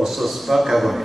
Osospa Kagome,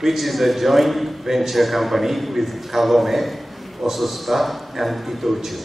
which is a joint venture company with Kagome, Osospa, and Itochu.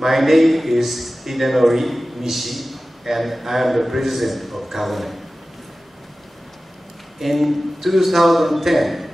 My name is Hidenori Nishi, and I am the president of Kagome. In 2010,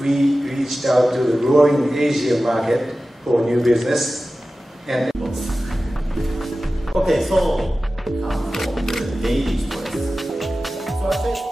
we reached out to the growing Asia market for new business and Okay, so um, the daily first. So I think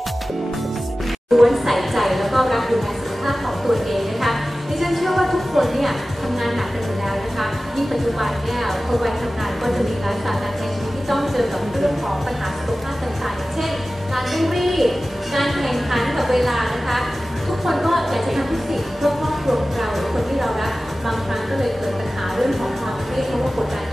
ล้วนใส่ใจแล้วก็รักดูแลสุขภาพของตัวเองนะคะดิฉันเชื่อว่าทุกคนเนี่ยทำงานหนักกันอยู่แล้วนะคะยิ่งปัจจุบันเนี่ยคนวัยทำงานก็จะมีหลายสไตล์การใช้ชีวิตที่ต้องเจอกับเรื่องของปัญหาสุขภาพต่างๆอย่างเช่น การร่งรีบการแข่งขันกับเวลา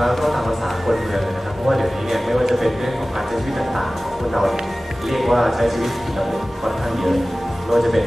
แล้วก็ตามภาษาคนเมืองนะครับ เพราะว่าเดี๋ยวนี้เนี่ยไม่ว่าจะเป็นเรื่องของการใช้ชีวิตต่างๆของคนเราเนี่ยเรียกว่าใช้ชีวิตผิดระบบค่อนข้างเยอะไม่ว่าจะเป็น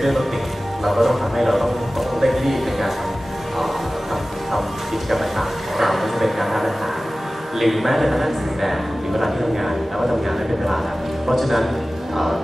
เรื่องรถติดเราก็ต้องทำให้เราต้องต้องเร่งรีบในการทำเอ่อทำทำกิจกรรมต่างๆของเราไม่ว่าจะเป็นการทานอาหารหรือแม้แต่กระทั่งสิ่งแดดหรือเวลาที่ทำงานแล้วก็ทำงานไม่เป็นเวลาแล้วเพราะฉะนั้น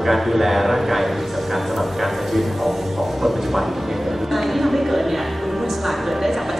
การดูแลร่างกายเป็นสำคัญสำหรับการใช้ชีวิตของของคนปัจจุบันนี่เองอะไรที่ทำให้เกิดเนี่ยคุณมูลสลากเกิดได้จากปัจ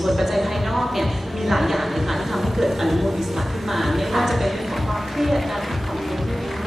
ส่วนปัจจัยภายนอกเนี่ยมีหลายอย่างเลยค่ะที่ทำให้เกิดอนุมูลอิสระขึ้นมาไม่ว่าจะเป็นเรื่องของความเครียดการพักผ่อนที่ไม่เพียง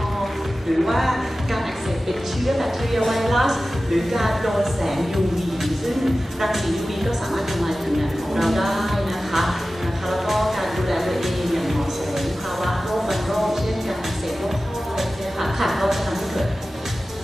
หรือว่าการอักเสบติดเชื้อแบคทีเรียไวรัส หรือการโดนแสง UV ซึ่งรังสี UV ก็สามารถทำลายผิวหนังของเราได้นะคะนะคะแล้วก็การดูแลตัวเองอย่างเหมาะสมภาวะโรคบางโรคเช่นการอักเสบโรคข้ออะไรเนี่ยค่ะค่ะก็จะทำให้เกิด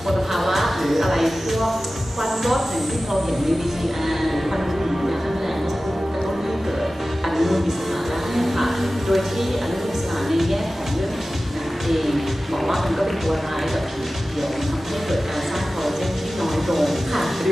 มลภาวะหรืออะไรพวกควันรถอย่างที่เราเห็นใน VCR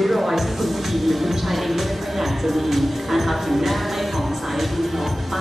วรอยที่คุณผู้หญิงหรือคุณผู้ชายเองก็ไม่ค่อยอยากจะมีนะคะผิวหน้าไม่ผ่องใสดูหมองไป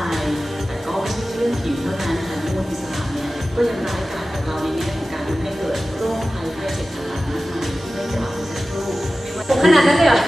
แต่ก็ไม่ใช่เรื่องผิวเท่านั้นค่ะอนุมูลอิสรเนี่ยก็ยังร้ายกาจกับเราในแง่ของการทำให้เกิดโรคภัยไข้เจ็บต่างๆมากมายที่ไม่กล่าวสักครู่ไม่ว่าขนาดนั้นเลยเหรอ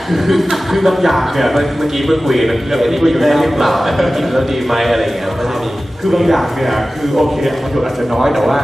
คือบางอย่างเนี่ยเมื่อเมื่อกี้เพิ่งคุยกันเรื่องที่กินได้หรือเปล่ากินแล้วดีไหมอะไรอย่างเงี้ยก็จะมีคือบางอย่างเนี่ยคือโอเคประโยชน์อาจจะน้อยแต่ว่า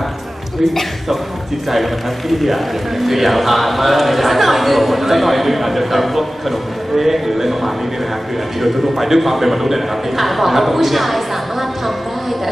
สภาพ จิตใจมันแฮปปี้อะอยางเดียคืออยากทานมากเลยสักหน่อยหนึ่งสักหน่อยนึงอาจจะเป็นพวกขนมเค้กหรืออะไรประมาณนี้นี่นะฮะคืออันนี้โดยทั่วไปด้วยความเป็นมนุษย์เนี่ยนะครับค่ะบอกว่าผู้ชายสามารถทำได้แต่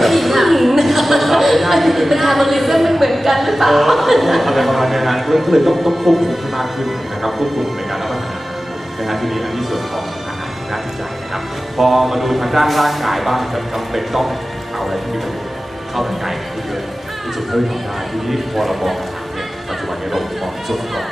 ผู้หญิงอะผู้หญิงเป็นทาร์โมลิซึมมันเหมือนกันหรือเปล่าอะไรประมาณนี้นะก็เลยต้องต้องควบคุมให้มากขึ้นนะครับควบคุมในการรับประทานอาหารนะฮะทีนี้อันนี้ส่วนของอาหารด้านจิตใจนะครับ พอมาดูทางด้านร่างกายบ้างจำจำเป็นต้องเอาอะไรที่มีประโยชน์เข้าร่างกายเยอะ ที่สุดเท่าที่ทำได้ทีนี้พอเรามองเนี่ยปัจจุบันนี้เรามองส่วนประกอบ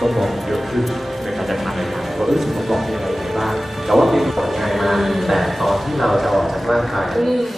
ต้องมองเยอะขึ้นในการจะทานอาหารว่าเออส่วนประกอบมีอะไรยังไงบ้างแต่ว่าเป็นผลง่ายมากแต่ตอนที่เราจะออกจากร่างกาย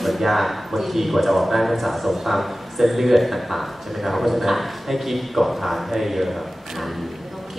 มันยากบางทีกว่าจะออกได้มันสะสมตามเส้นเลือดต่างๆใช่ไหมครับเพราะฉะนั้นให้คิดก่อนทานให้เยอะครับ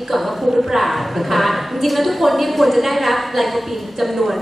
ค่ะต้องคิดก่อนว่าคุ้มหรือเปล่านะคะ จริงๆแล้วทุกคนเนี่ยควรจะได้รับไลโคปีนจำนวน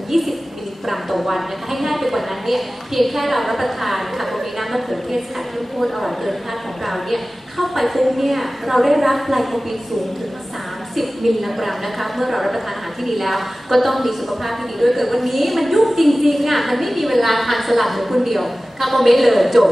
16-20 มิลลิกรัมต่อวันนะคะ ให้ง่ายไปกว่านั้นเนี่ยเพียงแค่เรารับประทานค่ะตรงนี้น้ำมะเขือเทศสกัดเข้มข้นอร่อยเกินคาดของเราเนี่ยเข้าไปปุ๊บเนี่ยเราได้รับไลโคปีนสูงถึง 30 มิลลิกรัมนะคะ เมื่อเรารับประทานอาหารที่ดีแล้ว ก็ต้องมีสุขภาพที่ดีด้วยแต่วันนี้มันยุ่งจริงๆอะมันไม่มีเวลาทานสลัดเหมือนคนเดียวคาร์โบเมตเลยจบ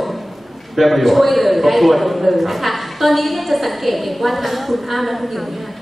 ได้ประโยชน์ช่วยเลยครบได้ถ้วนผลเลยนะคะ ตอนนี้เนี่ยจะสังเกตเห็นว่าทั้งคุณอ้าและคุณหญิงเนี่ย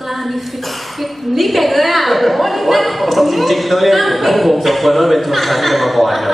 กล้านี่ฟิตฟิตนี่เก่งเลยอะ โอ้โหนี่นั่นจริงๆต้องเรียกพวกผมสองคนว่าเป็นชนชั้นกรรมกรครับ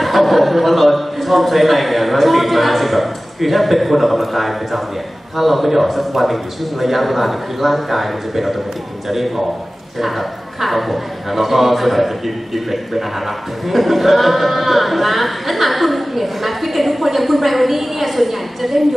เพราะเราชอบใช้แรงงานมากตื่นมาสิแบบคือถ้าเป็นคนออกกำลังกายประจำเนี่ย ถ้าเราไม่ได้ออกสักวันหนึ่งหรือช่วงระยะเวลาหนึ่งคือร่างกายมันจะเป็นอัตโนมัติมันจะเรียกร้องใช่ไหมครับค่ะครับผมนะแล้วก็ส่วนใหญ่จะกินกินเหล็กเป็นอาหารหลักอ่านะงั้นถามคุณเนี่ยเห็นไหมฟิตกันทุกคนอย่างคุณไบรโอนี่เนี่ยส่วนใหญ่จะเล่นโย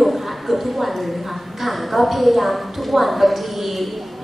คะค่ะก็พยายามทุกวันบางที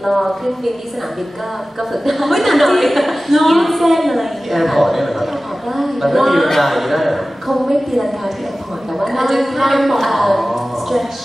รอขึ้นบินที่สนามบินก็ก็ฝึกได้เฮ้ยถามจริงเนาะยืดเส้นอะไรที่ airport เนี่ยเหรอครับที่แอร์พอร์ตได้มันไม่มีเวลาอย่างนี้ได้เหรอ คงไม่ตีลังกาที่ airport แต่ว่าอาจจะท่าเป็นหมอเอ่อ stretch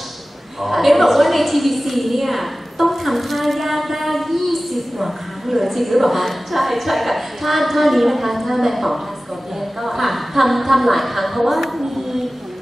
อ๋อเห็นบอกว่าใน TVC เนี่ยต้องทำท่ายากได้20กว่าครั้งเลยจริงหรือเปล่าคะใช่ใช่ค่ะ ท่าท่านี้นะคะท่าแมงป่องท่า scorpion ก็ค่ะ ทำทำหลายครั้งเพราะว่ามี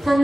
ทั้ง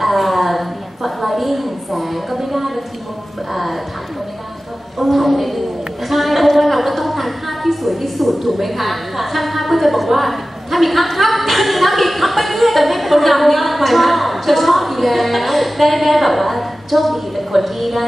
เอ่อ ฟอร์ม lighting แสงก็ไม่ได้บางทีมุมเอ่อถ่ายก็ไม่ได้ก็ถ่ายเรื่อยๆใช่เพราะว่าเราก็ต้องการภาพที่สวยที่สุดถูกไหมคะค่ะช่างภาพก็จะบอกว่าถ้ามีครับครับถ้ามีครับอีกครับไปเรื่อยแต่ไม่เป็นคนดำนี่ไหวไหมเธอชอบอยู่แล้วได้ได้แบบว่าโชคดีเป็นคนที่ได้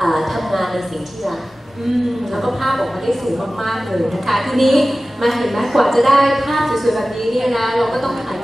อ่าทำงานในสิ่งที่รักอืมแล้วก็ภาพออกมาได้สวยมากๆเลยนะคะทีนี้มาเห็นไหมกว่าจะได้ภาพสวยๆแบบนี้เนี่ยนะเราก็ต้องถ่าย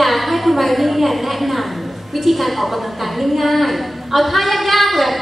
อะมากอยากให้คุณไวรี่เนี่ยแนะนำวิธีการออกกำลังกายง่ายๆ เอาท่ายากๆเลย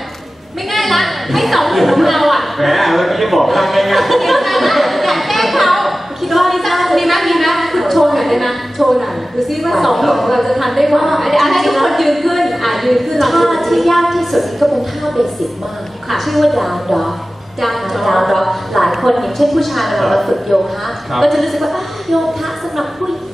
ไม่ง่ายละให้สองหนุ่มของเราอะแหมเมื่อกี้บอกทำง่ายอยากแกล้งเขาคิดว่ามีสักมีไหมมีไหมคุณโชว์หน่อยได้ไหมโชว์หน่อยดูซิว่าสองหนุ่มของเราจะทำได้ไหมเดี๋ยวให้ทุกคนยืนขึ้นอะยืนขึ้นลองท่าดูที่ยากที่สุดนี่ก็เป็นท่าเบสิกมากค่ะชื่อว่าดาวด็อกจานจอดาวด็อกหลายคนอย่างเช่นผู้ชายเวลามาฝึกโยคะครับก็จะรู้สึกว่าอะโยคะสำหรับผู้หญิง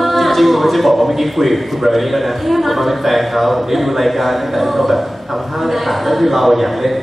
ง่ายมากจริงๆผมไม่ใช่บอกว่าเมื่อกี้คุยกับคุณเบรนี่แล้วนะผมมาเป็นแฟนเขาผมได้ดูรายการตั้งแต่ที่เขาแบบทำท่าต่างๆแล้วคือเราอยากเล่น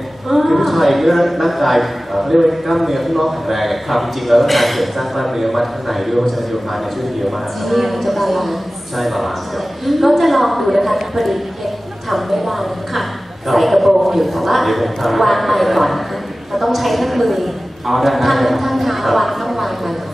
คือผู้ชายเมื่อร่างกายเอ่อเขาเรียกว่ากล้ามเนื้อข้างนอกแข็งแรงเนี่ยครับจริงๆแล้วต้องการเสริมสร้างกล้ามเนื้อมัดข้างในด้วยเพราะฉะนั้นโยคะเนี่ยช่วยได้เยอะมากใช่มันจะ balance ใช่ balance ใช่ก็จะลองดูนะคะพอดีเพชรทำไม่ได้นะคะค่ะใส่กระโปรงอยู่แต่ว่าเดี๋ยวผมทำ วางไปก่อนนะคะเราต้องใช้ทั้งมือๆเอาได้ทั้งได้ ทั้งเท้าวางต้องวางไปก่อน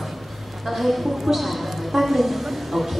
ต้องให้ผู้ผู้ชายมาแป๊บนึง โอเค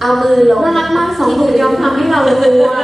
เอามือลงน่ารักมากสองหนุ่มยอมทำให้เราเลยว่ะ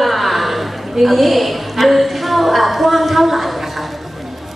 นี่มือเท่าอ่ากว้างเท่าไหร่อะคะ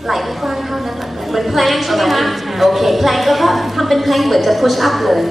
ไหล่ไม่กว้างเท่านั้นหรอกเหมือนแพลงใช่ไหมคะโอเคแพลงแล้วก็ทำเป็นแพลงเหมือนจะ push up เลย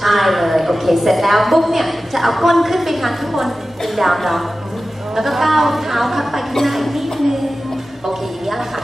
ใช่เลยโอเค เสร็จแล้วปุ๊บเนี่ยจะเอาก้นขึ้นไปทางข้างบนเป็นดาวดอกแล้วก็ก้าวเท้าเข้าไปข้างในนิดนึงโอเคอย่างนี้ยแหละค่ะ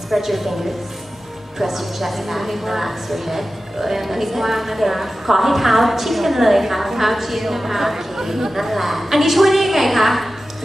spread your fingers press your chest back relax your head เอออันนี้กว้างนะคะขอให้เท้าชิดกันเลยค่ะเท้าชิดนะคะโอเคนั่นแหละอันนี้ช่วยได้ยังไงคะ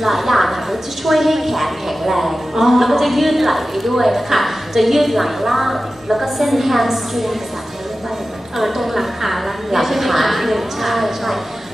หลายอย่างอะมันจะช่วยให้แขนแข็งแรงอ๋อแล้วก็จะยืดไหล่ไปด้วยนะคะ จะยืดหลังล่างแล้วก็เส้น hamstring ภาษาไทยเรียกว่าอะไรนะเออตรงหลังขาหลังหลังใช่ไหมขาคะหนึ่งใช่ใช่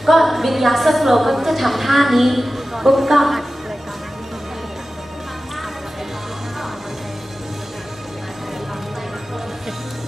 ก็วินยาสโฟลก็จะทำท่านี้ปุ๊บก็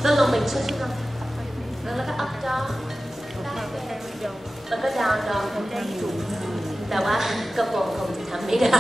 ก็ลงไปชั่วยๆแล้วก็ up dog แล้วก็ down dog แต่ว่ากระโปรงคงจะทำไม่ได้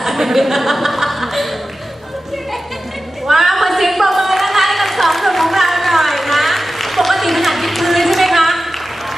ว้าวมาเสียงปรบมือนะคะให้กับสองหนุ่มของเราหน่อยนะ ปกติถนัดยืดมือใช่ไหมคะ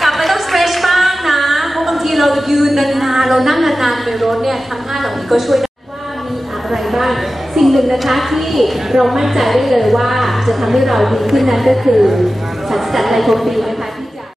กลับไปต้อง stretch บ้างนะ เพราะบางทีเรายืนนานๆ เรานั่งนานๆในรถเนี่ยทำท่าเหล่านี้ก็ช่วยได้ว่ามีอะไรบ้าง สิ่งหนึ่งนะคะที่เรามั่นใจได้เลยว่า จะทำให้เราดีขึ้นนั้นก็คือสารสกัดไลโคปีนนะคะ